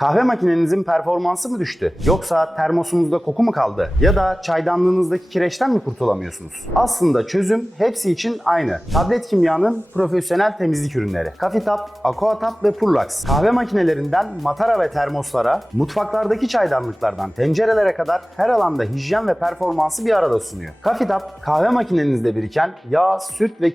Kahve makinenizin performansı mı düştü? Yoksa termosunuzda koku mu kaldı? Ya da çaydanlığınızdaki kireçten mi kurtulamıyorsunuz? Aslında çözüm hepsi için aynı. Tablet Kimya'nın profesyonel temizlik ürünleri. Cafetap, Aquatap ve Purlax. Kahve makinelerinden matara ve termoslara, mutfaklardaki çaydanlıklardan tencerelere kadar her alanda hijyen ve performansı bir arada sunuyor. Cafetap, kahve makinenizde biriken yağ, süt ve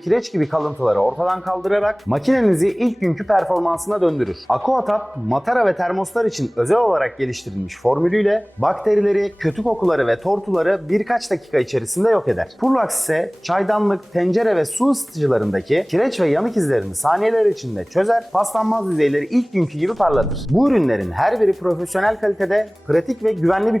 kireç gibi kalıntıları ortadan kaldırarak makinenizi ilk günkü performansına döndürür. Aquatap, matara ve termoslar için özel olarak geliştirilmiş formülüyle bakterileri, kötü kokuları ve tortuları birkaç dakika içerisinde yok eder. Purlax ise çaydanlık, tencere ve su ısıtıcılarındaki kireç ve yanık izlerini saniyeler içinde çözer, paslanmaz yüzeyleri ilk günkü gibi parlatır. Bu ürünlerin her biri profesyonel kalitede, pratik ve güvenli bir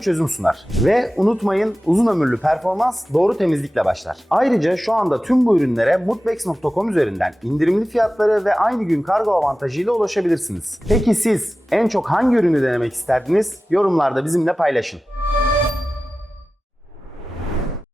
çözüm sunar. Ve unutmayın uzun ömürlü performans doğru temizlikle başlar. Ayrıca şu anda tüm bu ürünlere mutbex.com üzerinden indirimli fiyatları ve aynı gün kargo avantajıyla ulaşabilirsiniz. Peki siz en çok hangi ürünü denemek isterdiniz? Yorumlarda bizimle paylaşın.